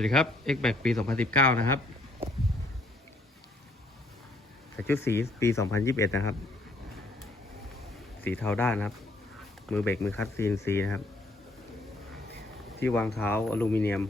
วัสดีครับ X Max ปี 2019 นะครับใส่ชุดสีปี 2021 นะครับ สีเทาด้านนะครับ มือเบรกมือคัด CNC นะครับ ที่วางเท้าอลูมิเนียม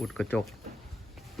อุดกระจก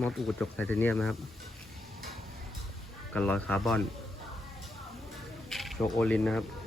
น็อตอุดกระจกไทเทเนียมนะครับ กันรอยคาร์บอน โชโอลินนะครับ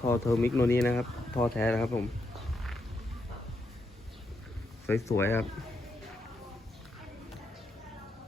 ท่อเทอร์มิกโนนี้นะครับ ท่อแท้นะครับผม สวยๆครับ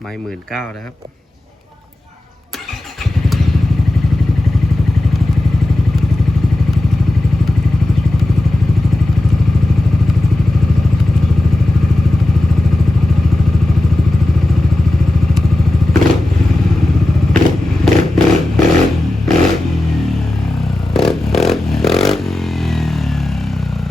ไม่หมื่นเก้านะครับ